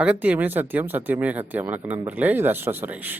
அகத்தியமே சத்தியம் சத்தியமே அகத்தியம். வணக்கம் நண்பர்களே இது அஸ்ர சுரேஷ்.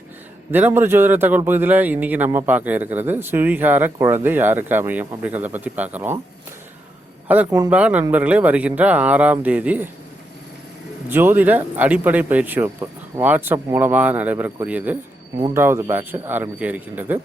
தினமுறை ஜோதிட தகவல் பகுதியில் இன்றைக்கி நம்ம பார்க்க இருக்கிறது சுவீகார குழந்தை யாருக்கு அமையும் அப்படிங்கிறத பற்றி பார்க்குறோம் அதற்கு முன்பாக நண்பர்களே வருகின்ற ஆறாம் தேதி ஜோதிட அடிப்படை பயிற்சி வகுப்பு வாட்ஸ்அப் மூலமாக நடைபெறக்கூடியது. மூன்றாவது பேட்ச் ஆரம்பிக்க இருக்கின்றது.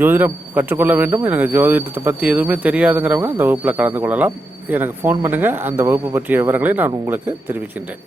ஜோதிடம் கற்றுக்கொள்ள வேண்டும். எனக்கு ஜோதிடத்தை பற்றி எதுவுமே தெரியாதுங்கிறவங்க அந்த வகுப்பில் கலந்து கொள்ளலாம். எனக்கு ஃபோன் பண்ணுங்கள் அந்த வகுப்பு பற்றிய விவரங்களை நான் உங்களுக்கு தெரிவிக்கின்றேன்.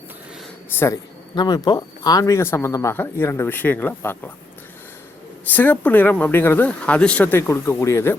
சரி நம்ம இப்போது ஆன்மீக சம்பந்தமாக இரண்டு விஷயங்களை பார்க்கலாம். சிகப்பு நிறம் அப்படிங்கிறது அதிர்ஷ்டத்தை கொடுக்கக்கூடியது.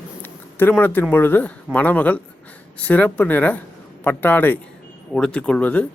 திருமணத்தின் பொழுது மணமகள் சிறப்பு நிற பட்டாடை உடுத்தி கொள்வது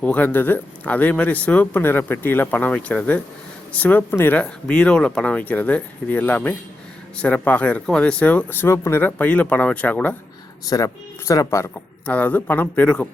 உகந்தது. அதே மாதிரி சிவப்பு நிற பெட்டியில் பணம் வைக்கிறது. சிவப்பு நிற பீரோவில் பணம் வைக்கிறது. இது எல்லாமே சிறப்பாக இருக்கும். அதே சிவ சிவப்பு நிற பையில் பணம் வச்சா கூட சிறப் சிறப்பாக இருக்கும். அதாவது பணம் பெருகும்.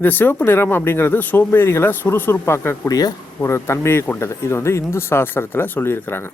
இந்த சிவப்பு நிறம் அப்படிங்கிறது சோம்பேறிகளை சுறுசுறுப்பாக்கக்கூடிய ஒரு தன்மையை கொண்டது. இது வந்து இந்து சாஸ்திரத்தில் சொல்லியிருக்கிறாங்க.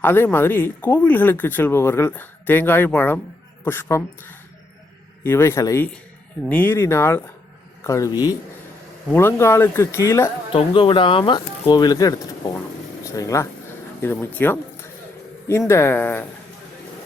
அதே மாதிரி கோவில்களுக்கு செல்பவர்கள் தேங்காய் பழம் புஷ்பம் இவைகளை நீரினால் கழுவி முழங்காலுக்கு கீழே தொங்க விடாமல் கோவிலுக்கு எடுத்துகிட்டு போகணும். சரிங்களா? இது முக்கியம். இந்த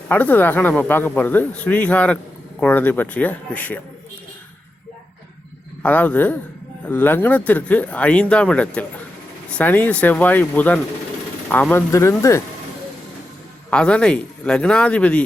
அடுத்ததாக நம்ம பார்க்க போகிறது ஸ்வீகார குழந்தை பற்றிய விஷயம். அதாவது லக்னத்திற்கு ஐந்தாம் இடத்தில் சனி செவ்வாய் புதன் அமர்ந்திருந்து அதனை லக்னாதிபதி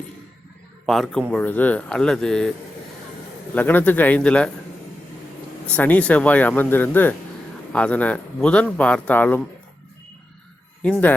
பார்க்கும் பொழுது அல்லது லக்னத்துக்கு ஐந்தில் சனி செவ்வாய் அமர்ந்திருந்து அதனை புதன் பார்த்தாலும் இந்த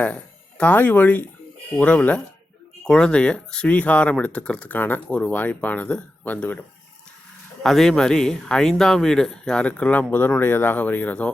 தாய் வழி உறவில் குழந்தைய ஸ்வீகாரம் எடுத்துக்கிறதுக்கான ஒரு வாய்ப்பானது வந்துவிடும். அதே மாதிரி ஐந்தாம் வீடு யாருக்கெல்லாம் புதனுடையதாக வருகிறதோ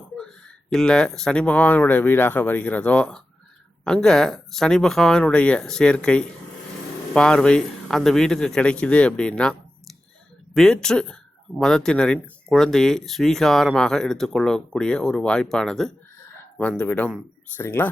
இல்லை சனி பகவானுடைய வீடாக வருகிறதோ அங்கே சனி பகவானுடைய சேர்க்கை பார்வை அந்த வீட்டுக்கு கிடைக்குது அப்படின்னா வேற்று மதத்தினரின் குழந்தையை ஸ்வீகாரமாக எடுத்துக்கொள்ளக்கூடிய ஒரு வாய்ப்பானது வந்துவிடும். சரிங்களா?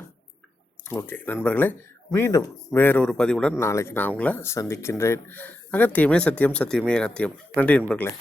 ஓகே நண்பர்களே மீண்டும் வேறொரு பதிவுடன் நாளைக்கு நான் உங்களை சந்திக்கின்றேன். அகத்தியமே சத்தியம் சத்தியமே அகத்தியம். நன்றி நண்பர்களே.